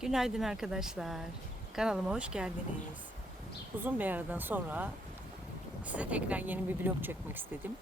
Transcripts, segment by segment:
Günaydın arkadaşlar. Kanalıma hoş geldiniz. Uzun bir aradan sonra size tekrar yeni bir vlog çekmek istedim.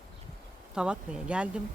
Tavaklı'ya geldim.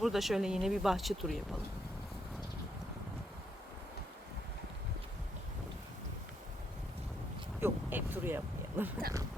Burada şöyle yine bir bahçe turu yapalım. Yok ev turu yapmayalım.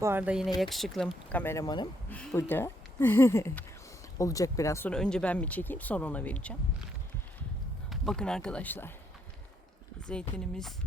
Bu arada yine yakışıklım kameramanım burada. Olacak biraz sonra. Önce ben bir çekeyim sonra ona vereceğim. Bakın arkadaşlar. Zeytinimiz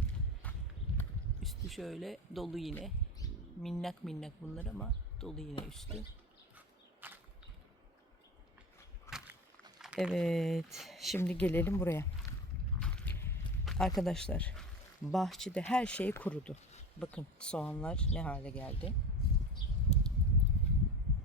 üstü şöyle dolu yine. Minnak minnak bunlar ama dolu yine üstü. Evet, şimdi gelelim buraya. Arkadaşlar, bahçede her şey kurudu. Bakın soğanlar ne hale geldi.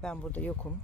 Ben burada yokum.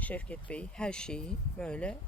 Şevket Bey her şeyi böyle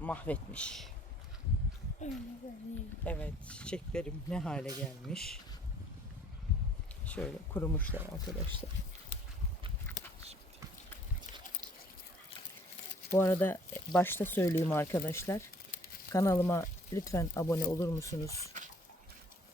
mahvetmiş. Evet, çiçeklerim ne hale gelmiş. Şöyle kurumuşlar arkadaşlar. Bu arada başta söyleyeyim arkadaşlar. Kanalıma lütfen abone olur musunuz?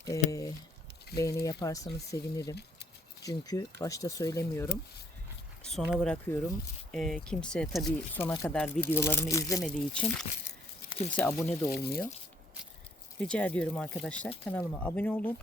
Ee, beğeni yaparsanız sevinirim. Çünkü başta söylemiyorum. Sona bırakıyorum. Ee, kimse tabii sona kadar videolarımı izlemediği için kimse abone de olmuyor. Rica ediyorum arkadaşlar kanalıma abone olun.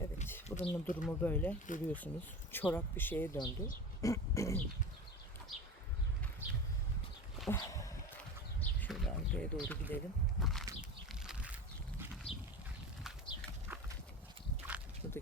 Evet, buranın durumu böyle görüyorsunuz. Çorak bir şeye döndü. Şöyle arkaya doğru gidelim.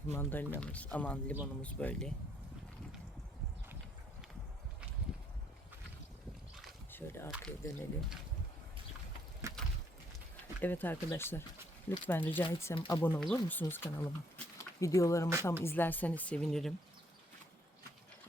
Mandalinamız, aman limonumuz böyle. Şöyle arkaya dönelim. Evet arkadaşlar, lütfen rica etsem abone olur musunuz kanalıma? Videolarımı tam izlerseniz sevinirim.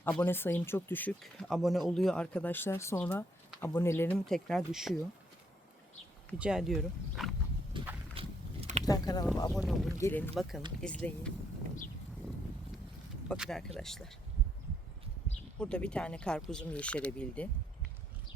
Abone sayım çok düşük. Abone oluyor arkadaşlar. Sonra abonelerim tekrar düşüyor. Rica ediyorum. Lütfen kanalıma abone olun. Gelin bakın izleyin. Bakın arkadaşlar. Burada bir tane karpuzum yeşerebildi.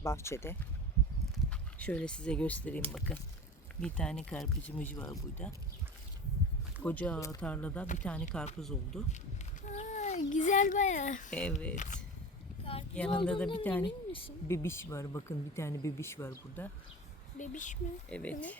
Bahçede. Şöyle size göstereyim bakın. Bir tane karpuzumuz var burada. Koca tarlada bir tane karpuz oldu. Aa, güzel baya. Evet. Karpuz Yanında da bir tane bebiş var. Bakın bir tane bebiş var burada. Bebiş mi? Evet.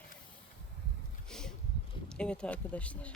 Evet arkadaşlar.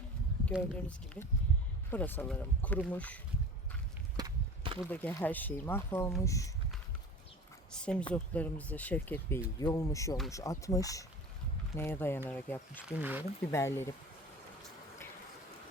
Gördüğünüz gibi pırasalarım kurumuş. Buradaki her şey mahvolmuş. Semizotlarımızı Şevket Bey yolmuş yolmuş atmış. Neye dayanarak yapmış bilmiyorum. Biberlerim.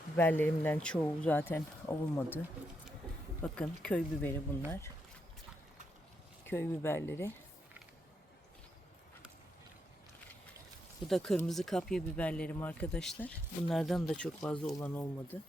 Biberlerimden çoğu zaten olmadı. Bakın köy biberi bunlar. Köy biberleri. Bu da kırmızı kapya biberlerim arkadaşlar. Bunlardan da çok fazla olan olmadı.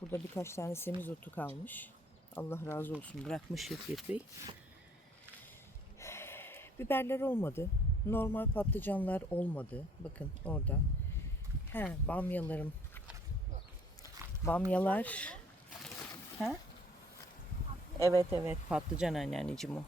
Burada birkaç tane semizotu kalmış. Allah razı olsun bırakmış Şevket Bey. Biberler olmadı. Normal patlıcanlar olmadı. Bakın orada. He, bamyalarım. Bamyalar. He? Evet evet patlıcan anneanneciğim o.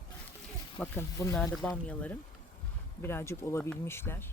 Bakın bunlar da bamyalarım. Birazcık olabilmişler.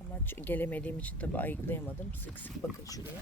Ama gelemediğim için tabi ayıklayamadım. Sık sık bakın şuraya.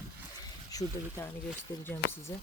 Şurada bir tane göstereceğim size.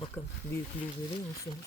Bakın büyüklüğü görüyor musunuz?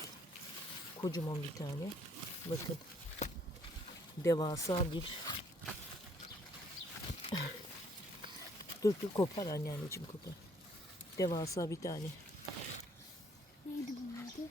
Kocaman bir tane. Bakın. Devasa bir Dur dur kopar anneanneciğim kopar. Devasa bir tane. Neydi bunun adı?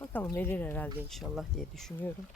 Bakalım verir herhalde inşallah diye düşünüyorum.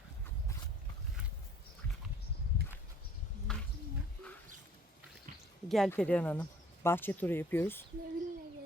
Gel Perihan Hanım. Bahçe turu yapıyoruz.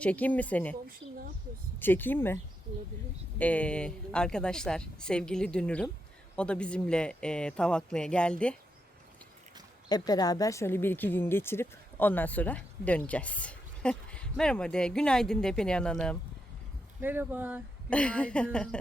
Çekeyim mi seni? Komşum ne yapıyorsun? Çekeyim mi? Olabilir. Ee, arkadaşlar sevgili dünürüm. O da bizimle e, Tavaklı'ya geldi. Hep beraber şöyle bir iki gün geçirip ondan sonra döneceğiz. Merhaba de. Günaydın de Perihan Hanım. Merhaba, günaydın.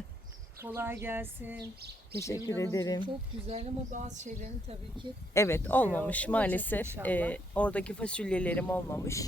Kolay gelsin. Teşekkür Hanımcığım, ederim. Çok güzel ama bazı şeylerin tabii ki Evet olmamış olacak maalesef. inşallah. Ee, oradaki fasulyelerim olmamış.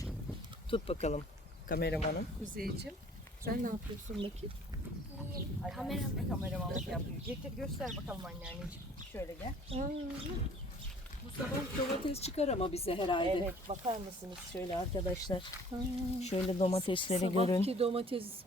Tut bakalım kameramanım. Kuzeyciğim. Sen ne yapıyorsun bakayım? Kamera Kameramanlık yapıyor. Getir göster bakalım anneanneciğim. Şöyle gel. Aa, bu sabah domates çıkar ama bize herhalde. Evet bakar mısınız şöyle arkadaşlar. Ha, Şöyle domatesleri Sabahki görün. domates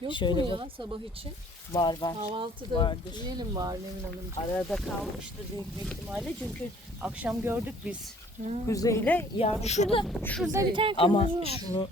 yok Şöyle mu ya bak. sabah için? Var var. Kahvaltıda Vardır. yiyelim var Nevin Hanımcığım. Arada kalmıştır büyük bir ihtimalle çünkü akşam gördük biz Ha. Kuzeyle yarın Şurada, şurada bir tane ama kırmızı var. şunu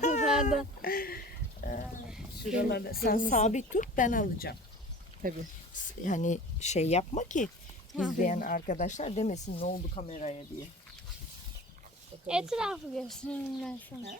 Pardon. şuralarda sen sabit tut ben alacağım. Tabii. Yani şey yapma ki izleyen arkadaşlar demesin ne oldu kameraya diye. Bakalım. Etrafı göstereyim ben sana.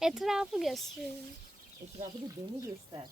Etrafı göstereyim. Etrafı da beni göster.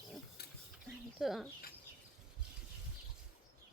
Tamam.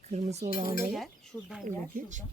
Kırmızı olanları, gel. Şuradan Öyle gel. geç. Şuradan.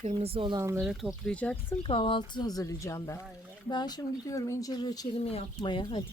kırmızı olanları toplayacaksın. Kahvaltı hazırlayacağım ben. Aynen. Ben şimdi gidiyorum incir reçelimi yapmaya. Hadi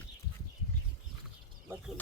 Bakalım.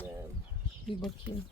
bir bakayım.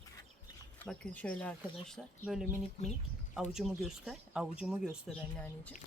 Bakın şöyle arkadaşlar. Böyle minik minik. Avucumu göster. Avucumu göster anneanneciğim.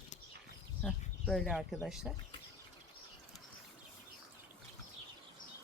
Heh, böyle arkadaşlar.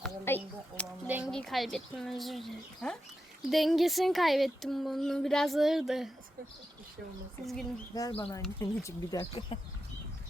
Olanlar Dengi kaybettim özür dilerim. Ha? Dengesini kaybettim bunu. Biraz ağırdı. Şey. Üzgünüm. Ver bana anneciğim bir dakika.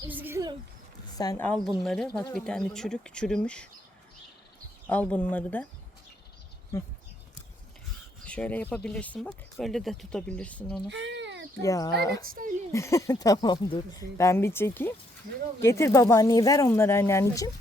Üzgünüm. Sen al bunları. Bak bir tane çürük çürümüş. Al bunları da. Hı. Şöyle yapabilirsin bak. Böyle de tutabilirsin onu. Ya Söyleyeyim. tamam dur. Ben bir çekeyim. Getir babaanneyi ver onları anneanneciğim.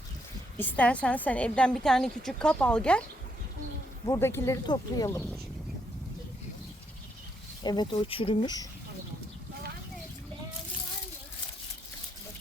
İstersen sen evden bir tane küçük kap al gel. Buradakileri toplayalım. Evet o çürümüş.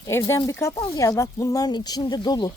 Evden bir kap al ya bak bunların içinde dolu.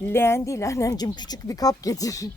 Leğen değil anneciğim küçük bir kap getir.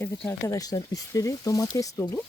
Evet arkadaşlar üstleri domates dolu.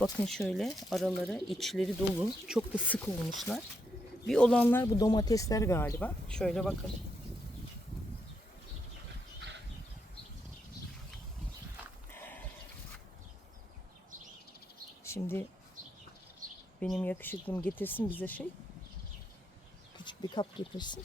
Bakın şöyle araları içleri dolu. Çok da sık olmuşlar. Bir olanlar bu domatesler galiba. Şöyle bakın. Şimdi benim yakışıklım getirsin bize şey. Küçük bir kap getirsin.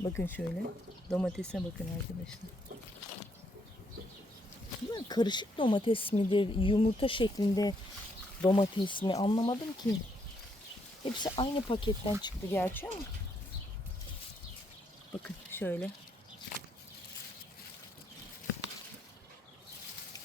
Bakın şöyle. Domatese bakın arkadaşlar. Bunlar karışık domates midir? Yumurta şeklinde domates mi? Anlamadım ki. Hepsi aynı paketten çıktı gerçi ama. Bakın şöyle.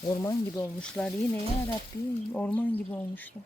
Orman gibi olmuşlar yine ya Rabbim. Orman gibi olmuşlar.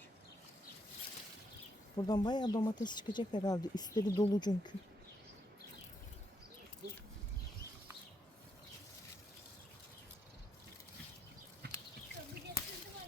Buradan bayağı domates çıkacak herhalde. Üstleri dolu çünkü.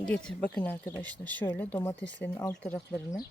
Getir bakın arkadaşlar şöyle domateslerin alt taraflarını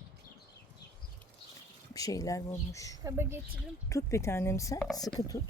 bir şeyler olmuş. Kaba getiririm. Tut bir tanem sen sıkı tut.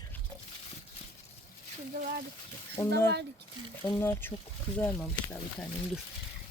Şurada vardı. Şurada Onlar- vardı iki tane. Onlar çok kızarmamışlar bir tanem dur.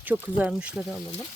Çok kızarmışları alalım.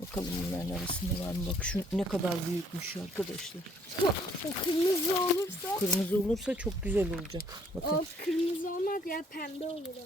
Bakalım bunların arasında var mı? Bak şu ne kadar büyükmüş arkadaşlar. O kırmızı olursa Kırmızı olursa çok güzel olacak. Bakın, o kırmızı olmaz ya pembe olur o.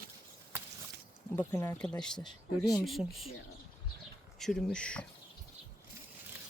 bakın arkadaşlar. Görüyor musunuz? Ya. Çürümüş.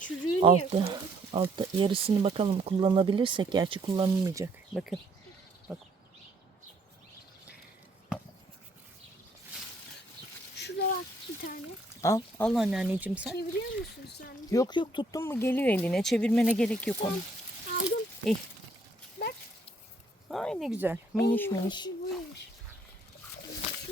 Çürüğü niye Altta, koydun? altta yarısını bakalım kullanabilirsek. Gerçi kullanılmayacak. Bakın. Bak. Şurada var bir tane. Al, al anneanneciğim sen. Çeviriyor musun sen? Yok yok tuttun mu geliyor eline. Çevirmene gerek yok onu. İyi. Bak. Ay ne güzel. Miniş miniş.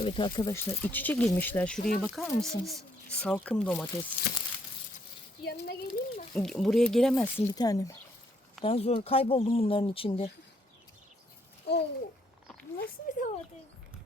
Evet arkadaşlar iç içe girmişler. Şuraya bakar mısınız? Salkım domates. Yanına geleyim mi? Buraya giremezsin bir tanem. Ben zor kayboldum bunların içinde. Oo. Nasıl bir domates?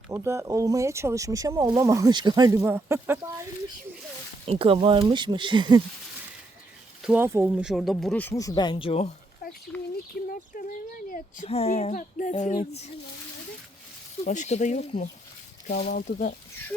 O da olmaya çalışmış ama olamamış galiba. Bağırmış mı o? Kabarmışmış. Tuhaf olmuş orada buruşmuş bence o. Bak şu minik noktaları var ya çıt He, diye patlatıyorum evet. onları. Başka da yok mu? Kahvaltıda Şu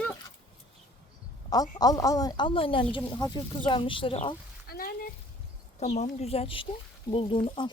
Al al al al anneanneciğim hafif kızarmışları al. Anneanne. Tamam güzel işte. Bulduğunu al.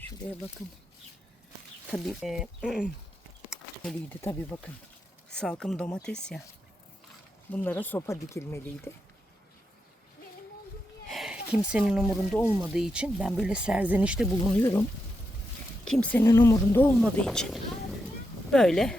Şuraya bakın. Tabii e, meliydi tabii bakın. Salkım domates ya. Bunlara sopa dikilmeliydi. Kimsenin umurunda olmadığı için ben böyle serzenişte bulunuyorum. Kimsenin umurunda olmadığı için böyle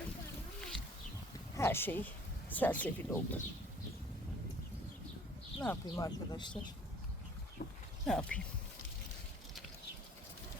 her şey sersefil oldu. Ne yapayım arkadaşlar? Ne yapayım?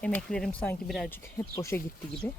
Emeklerim sanki birazcık hep boşa gitti gibi.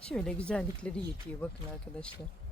Şöyle güzellikleri yetiyor bakın arkadaşlar.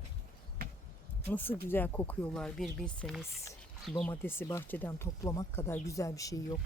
Nasıl güzel kokuyorlar bir bilseniz. Domatesi bahçeden toplamak kadar güzel bir şey yok.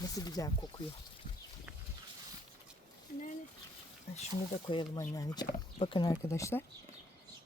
Nasıl güzel kokuyor. Ha, Şunu da koyalım anneanneciğim. Bakın arkadaşlar.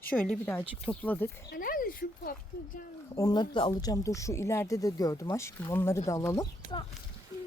Şöyle birazcık topladık. Anneanne şu patlıcan. Onları da alacağım. Dur şu ileride de gördüm aşkım. Onları da alalım.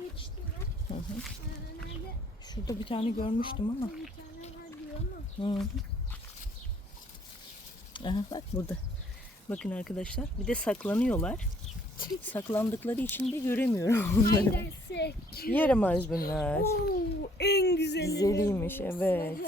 Yetiştim Hı hı. Nerede? Şurada bir tane görmüştüm ama. Bir tane var diyor ama. Hı hı. Aha, bak burada. Bakın arkadaşlar. Bir de saklanıyorlar. Saklandıkları için de göremiyorum onları. Yerim bunlar. Oo, en güzeli. Güzeliymiş, evet.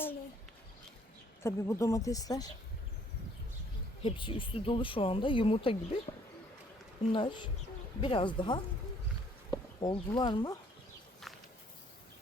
Tabii bu domatesler hepsi üstü dolu şu anda yumurta gibi. Bunlar biraz daha oldular mı?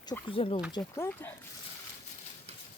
Çok güzel olacaklar da.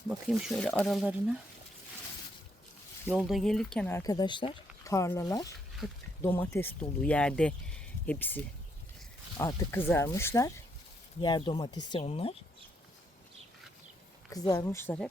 Bakayım şöyle aralarına. Yolda gelirken arkadaşlar tarlalar hep domates dolu yerde hepsi. Artık kızarmışlar. Yer domatesi onlar. Kızarmışlar hep.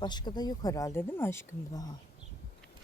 Başka da yok herhalde değil mi aşkım daha?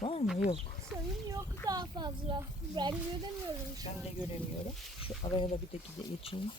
Var mı? Yok. Sanırım yok daha fazla. Ben göremiyorum şu. Ben de göremiyorum. Şu araya da bir de geçeyim.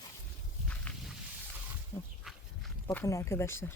Bakın arkadaşlar.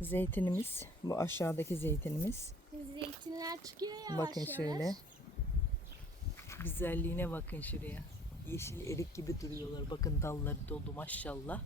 Zeytinimiz. Bu aşağıdaki zeytinimiz. Zeytinler çıkıyor ya bakın yavaş şöyle. yavaş. Güzelliğine bakın şuraya. Yeşil erik gibi duruyorlar. Bakın dalları dolu maşallah.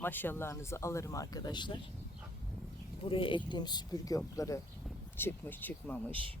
Maşallahınızı alırım arkadaşlar. Buraya ektiğim süpürge otları çıkmış çıkmamış.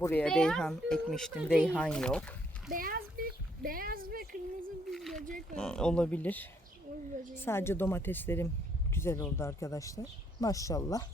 Buraya beyaz reyhan ekmiştim. Reyhan yok. Beyaz bir beyaz ve kırmızı bir böcek var. Olabilir. O böceği. Sadece domateslerim güzel oldu arkadaşlar. Maşallah.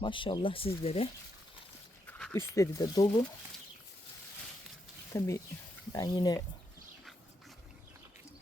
Maşallah sizlere. Üstleri de dolu. Tabii ben yine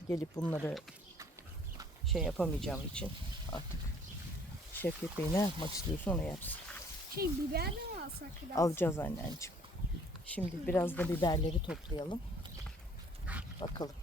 gelip bunları şey yapamayacağım için artık Şevket Bey ne yapmak istiyorsa onu yapsın. Şey biber de mi alsak biraz? Alacağız anneciğim. Şimdi biraz da biberleri toplayalım. Bakalım.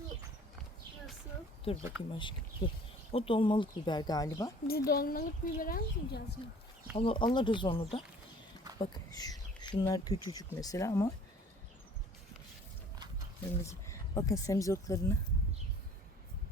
Nasıl? Dur bakayım aşkım. Dur. O dolmalık biber galiba. Biz dolmalık biber almayacağız mı? Al, alırız onu da. Bak şu- şunlar küçücük mesela ama. Bakın semizotlarını.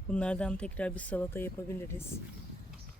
Bunlardan tekrar bir salata yapabiliriz.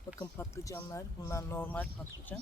Bakın patlıcanlar. Bunlar normal patlıcan.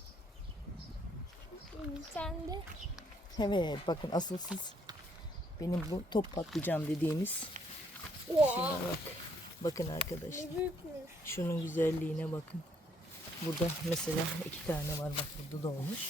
Sen de Evet bakın asıl siz benim bu top patlıcan dediğimiz. Oha. Şuna bak. Bakın arkadaşlar. Şunun güzelliğine bakın. Burada mesela iki tane var. Bak burada da olmuş.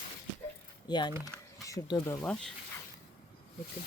Yani şurada da var. Bakın.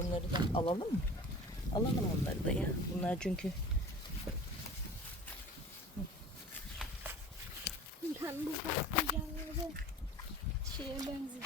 Onları da alalım mı? Alalım onları da ya. Bunlar çünkü Ben bu patlıcanları şeye benziyor.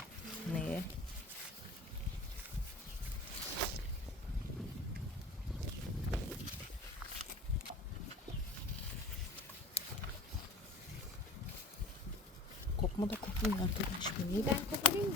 neye? Kokma da kokmuyor arkadaş. Bu niye Ben koparayım mı?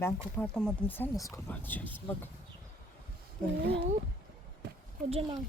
Ben kopartamadım. Sen nasıl kopartacaksın? Bak. Böyle. Kocaman.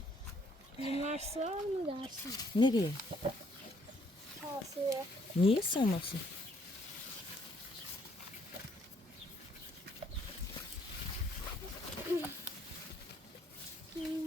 Bunlar sığar mı dersin? Nereye? Kaseye. Niye sığmasın?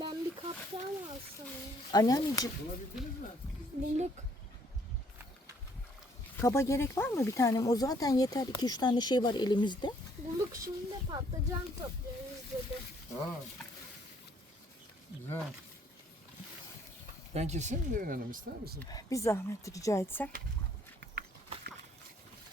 Ben bir kap daha mı alsam ya? Bulduk. kaba gerek var mı bir tanem? O zaten yeter. 2-3 tane şey var elimizde. Bulduk şimdi de patlıcan topluyoruz dedi. Ha, Güzel. Ben keseyim mi Devin Hanım ister misin? Bir zahmet rica etsem.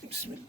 Bismillah.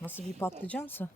Nasıl bir patlıcansa.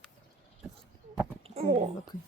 Şöyle bakın.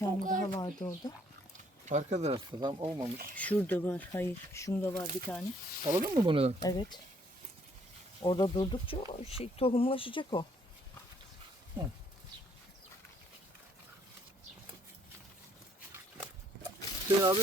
Bir tane daha vardı orada. Arka tarafta tam olmamış. Şurada var. Hayır. Şunda var bir tane. Alalım mı bunu da? Evet. Orada durdukça o şey tohumlaşacak o. Hüseyin abi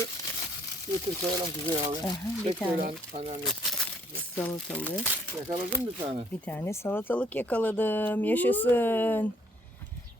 getir koyalım Kuzey abi. Aha, bir Tek tane. anneannesi. Salatalık. Yakaladın bir tane. Bir tane salatalık yakaladım. Yaşasın.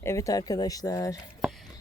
Evet arkadaşlar.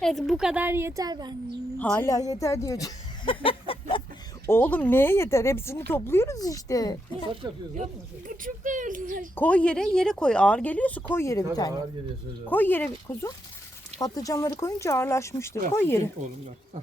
Evet bu kadar yeter ben. Hala yeter diyor. Oğlum neye yeter? Hepsini topluyoruz işte. Masak yapıyoruz değil mi? Bu çok ağır. Koy yere, yere koy. Ağır geliyorsa koy yere bir Tabii tane. ağır geliyor sözler. Koy yere kuzu. Patlıcanları koyunca ağırlaşmıştır. Koy yere. Oğlum. Hah.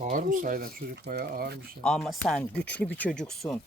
Ağırmış sahiden çocuk bayağı ağırmış ya. Ama sen güçlü bir çocuksun.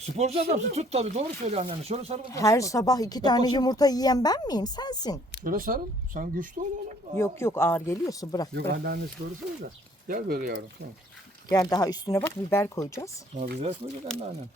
Sporcu adamsın tut tabii doğru söyle anneanne. Şöyle sarıl. Her bak. sabah iki Bak tane bakayım. yumurta yiyen ben miyim? Sensin. Şöyle sarıl. Sen güçlü ol oğlum. Aa. Yok yok ağır geliyorsa bırak Yok bırak. anneannesi doğru söylüyor. Gel böyle yavrum. Tamam. Gel daha üstüne bak biber koyacağız. Ha güzel söyledi anneannem.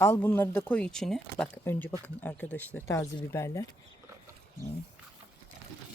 Al bunları da koy içine. Bak önce bakın arkadaşlar taze biberler.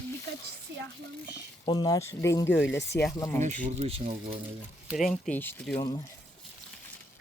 Birkaç siyahlamış. Onlar rengi öyle Güneş siyahlamamış. vurduğu için oldu öyle. Renk değiştiriyor onlar.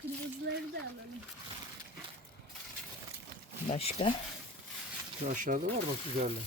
Kırmızıları da alalım. Başka? Şu aşağıda var bak güzeller.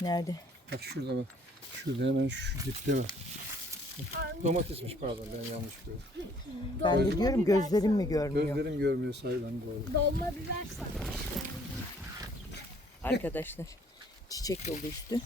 Nerede? Bak şurada bak. Şurada hemen şu dipte var. Domatesmiş pardon ben yanlış gördüm. Ben de diyorum gözlerim mi görmüyor? Gözlerim görmüyor sayılan doğru. Dolma biber sarmış. Arkadaşlar çiçek dolu üstü.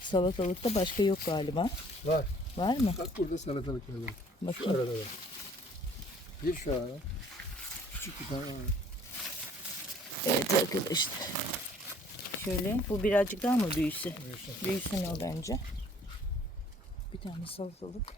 Salatalıkta başka yok galiba. Var. Var mı? Bak burada salatalık var. bak. Şu arada var. Bir şu arada. Küçük bir tane var. Evet arkadaşlar. Şöyle bu birazcık daha mı büyüsün? Büyüsün. Büyüsün o bence. Bir tane salatalık.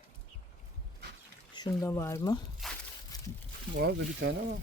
Şunda var mı? Var da bir tane var.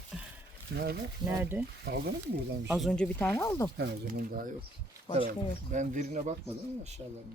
Nerede? Nerede? Aldınız mı buradan bir şey? Az önce bir tane aldım. Ha, o zaman daha yok. Başka Herhalde. yok. Ben derine bakmadım ama aşağılarına.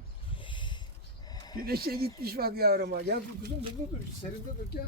Güneşe gitmiş bak yavruma. Gel kızım dur dur dur. Serinde dur gel.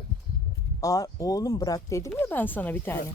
Aa, oğlum bırak dedim ya ben sana bir tane.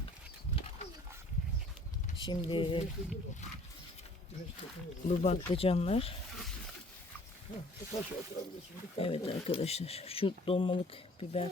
Şimdi bu patlıcanlar. Evet arkadaşlar şu dolmalık biber.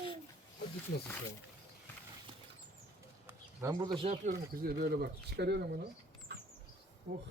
Ben burada şey yapıyorum kızı böyle bak. Çıkarıyorum onu. Oh.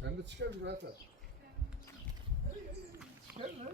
Sen de çıkar bir rahat at. Çıkar lan.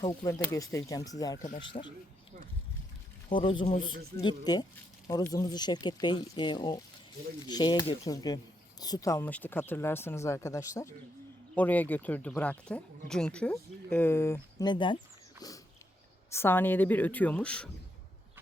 Tavukları da göstereceğim size arkadaşlar. Horozumuz gitti. Horozumuzu Şevket Bey e, o şeye götürdü. Süt almıştık hatırlarsınız arkadaşlar. Oraya götürdü bıraktı. Çünkü e, neden? Saniyede bir ötüyormuş.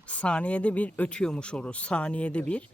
Saniyede bir ötüyormuş horoz. Saniyede bir.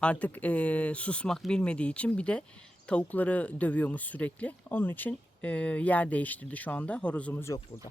Artık e, susmak bilmediği için bir de tavukları dövüyormuş sürekli. Onun için e, yer değiştirdi şu anda. Horozumuz yok burada.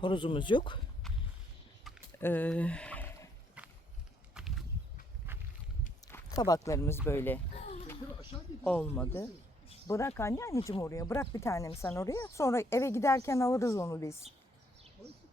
Horozumuz yok. Ee, kabaklarımız böyle olmadı. Bırak anne anneciğim oraya. Bırak bir tanem sen oraya. Sonra eve giderken alırız onu biz.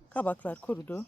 Kabaklar kurudu.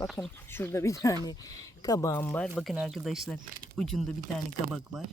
Bakın şurada bir tane kabağım var. Bakın arkadaşlar ucunda bir tane kabak var.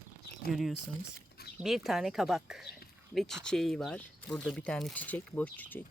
Görüyorsunuz. Bir tane kabak ve çiçeği var. Burada bir tane çiçek, boş çiçek.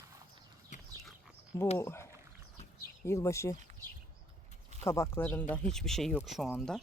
Bu yılbaşı kabaklarında hiçbir şey yok şu anda.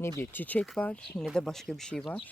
Ne bir çiçek var ne de başka bir şey var.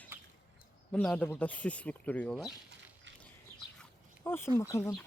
Bunlar da burada süslük duruyorlar. Olsun bakalım.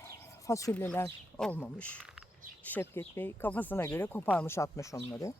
Fasulyeler olmamış. Şevket Bey kafasına göre koparmış atmış onları.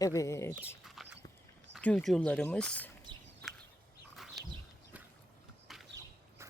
Evet. Cucularımız.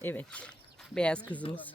Evet. Beyaz kızımız.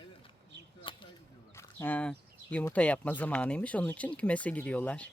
Ha, yumurta yapma zamanıymış. Onun için kümese gidiyorlar.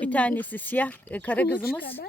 Bir tanesi siyah e, kara kızımız. Kuluçkada.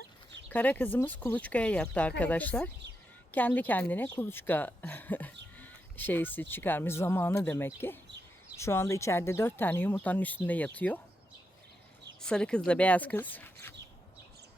Kara kızımız kuluçkaya yattı arkadaşlar. Kendi kendine kuluçka şeysi çıkarmış zamanı demek ki. Şu anda içeride dört tane yumurtanın üstünde yatıyor. Sarı kızla beyaz kız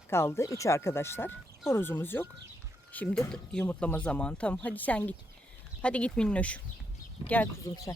kaldı. Üç arkadaşlar. Horozumuz yok. Şimdi yumurtlama zamanı. Tamam hadi sen git. Hadi git minnoş. Gel kuzum sen.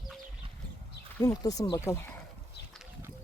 Yumurtlasın bakalım.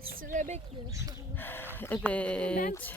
Sıra bekliyor şurada. Evet.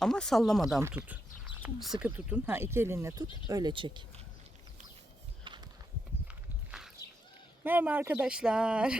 Ama sallamadan tut. Sıkı tutun. Ha iki elinle tut. Öyle çek. Merhaba arkadaşlar.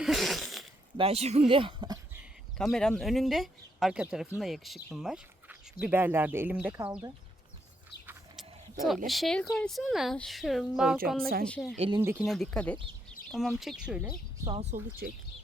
ben şimdi kameranın önünde arka tarafında yakışıklım var. Şu biberler de elimde kaldı. Böyle. Şey koysana şu koyacağım. balkondaki Sen şey. elindekine dikkat et. Tamam çek şöyle. Sağ solu çek.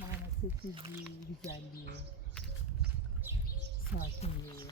Bana sessizliği, güzelliği, sakinliği.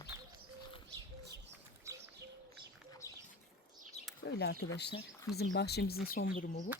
Böyle arkadaşlar. Bizim bahçemizin son durumu bu.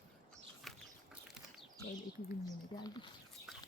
Böyle iki günlüğüne geldik.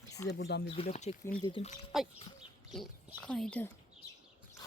Size buradan bir vlog çekeyim dedim. Ay Kaydı.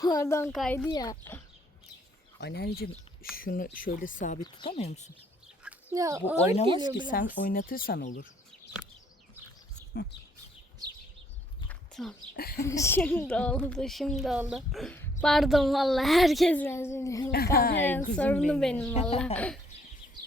Oradan kaydı ya. anneanneciğim şunu şöyle sabit tutamıyor musun? Ya Bu oynamaz ki biraz. sen oynatırsan olur. Tamam. şimdi oldu, şimdi oldu. Pardon vallahi herkes dilerim. Kameranın sorunu benim. benim vallahi.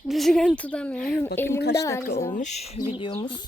Düzgün tutamıyorum. Bakın Elimde kaç dakika olmuş videomuz.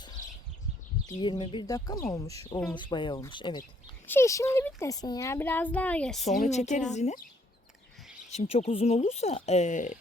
21 dakika mı olmuş? Olmuş bayağı olmuş. Evet. Şey şimdi bitmesin ya. Biraz daha geçsin. Sonra çekeriz yine. Şimdi çok uzun olursa e, e,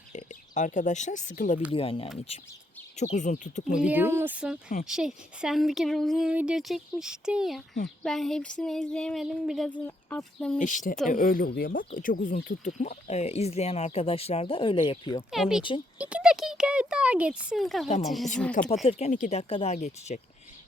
arkadaşlar sıkılabiliyor anneanneciğim. Çok uzun tuttuk mu Biliyor videoyu? musun? Hı. Şey sen bir kere uzun video çekmiştin ya. Hı. Ben hepsini izleyemedim. Birazını atlamıştım. İşte e, öyle oluyor bak. Çok uzun tuttuk mu e, izleyen arkadaşlar da öyle yapıyor. Ya Onun bir- için İki dakika daha geçsin kapatırız tamam şimdi artık. kapatırken iki dakika daha geçecek.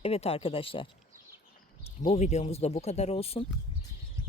Evet arkadaşlar. Bu videomuz da bu kadar olsun.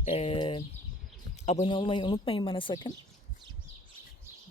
Ee, abone olmayı unutmayın bana sakın.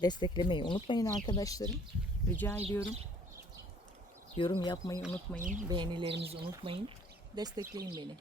Desteklemeyi unutmayın arkadaşlarım. Rica ediyorum. Yorum yapmayı unutmayın. Beğenilerinizi unutmayın. Destekleyin beni.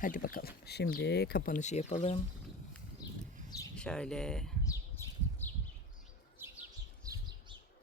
Hadi bakalım. Şimdi kapanışı yapalım. Şöyle.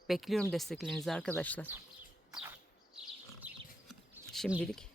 Bekliyorum desteklerinizi arkadaşlar. Şimdilik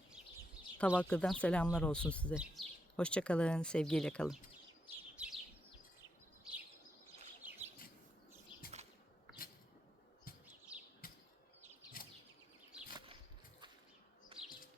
Tavaklı'dan selamlar olsun size. Hoşçakalın, sevgiyle kalın.